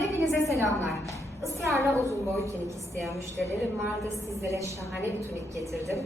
hepinize selamlar. Israrla uzun boy tunik isteyen müşterilerim vardı. Sizlere şahane bir tunik getirdim.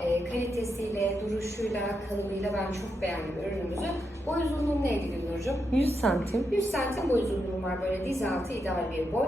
E, kalitesiyle, duruşuyla, kalıbıyla ben çok beğendim ürünümüzü. Boy uzunluğum neydi Gülnur'cum? 100 santim. 100 santim boy uzunluğum var böyle diz altı ideal bir boy.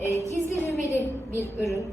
E, gizli düğmeli bir ürün.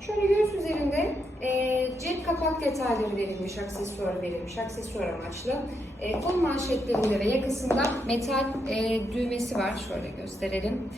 Şöyle göğüs üzerinde e, kapak detayları verilmiş, aksesuar verilmiş, aksesuar amaçlı. E, kol manşetlerinde ve yakasında metal e, düğmesi var. Şöyle gösterelim.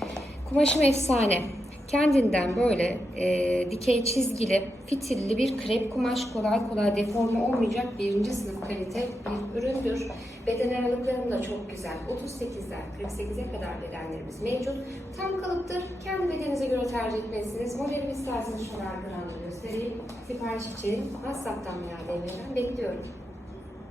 Kumaşım efsane. Kendinden böyle e, dikey çizgili, fitilli bir krep kumaş kolay kolay deforme olmayacak birinci sınıf kalite bir üründür. Beden aralıklarım da çok güzel. 38'den 48'e kadar bedenlerimiz mevcut. Tam kalıptır. Kendi bedeninize göre tercih etmelisiniz. Modelimi isterseniz şöyle arkadan da göstereyim. Sipariş için WhatsApp'tan veya DM'den bekliyorum.